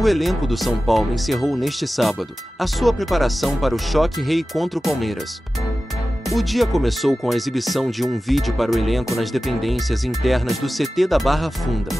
O elenco do São Paulo encerrou neste sábado a sua preparação para o choque rei contra o Palmeiras. O dia começou com a exibição de um vídeo para o elenco nas dependências internas do CT da Barra Funda.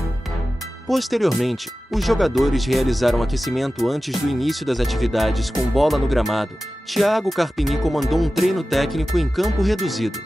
Posteriormente, os jogadores realizaram aquecimento antes do início das atividades com bola no gramado. Thiago Carpini comandou um treino técnico em campo reduzido.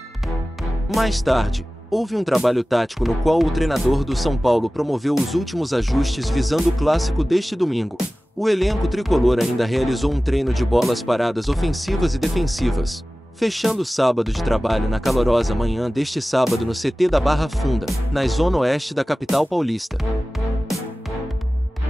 Mais tarde, houve um trabalho tático no qual o treinador do São Paulo promoveu os últimos ajustes visando o clássico deste domingo. O elenco tricolor ainda realizou um treino de bolas paradas ofensivas e defensivas. Fechando o sábado de trabalho na calorosa manhã deste sábado no CT da Barra Funda, na zona oeste da capital paulista.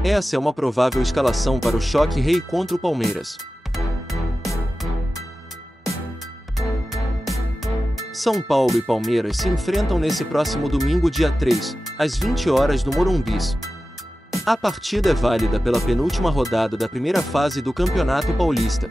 Essa é uma provável escalação para o choque rei contra o Palmeiras. São Paulo e Palmeiras se enfrentam nesse próximo domingo, dia 3, às 20 horas no Morumbis. A partida é válida pela penúltima rodada da primeira fase do Campeonato Paulista.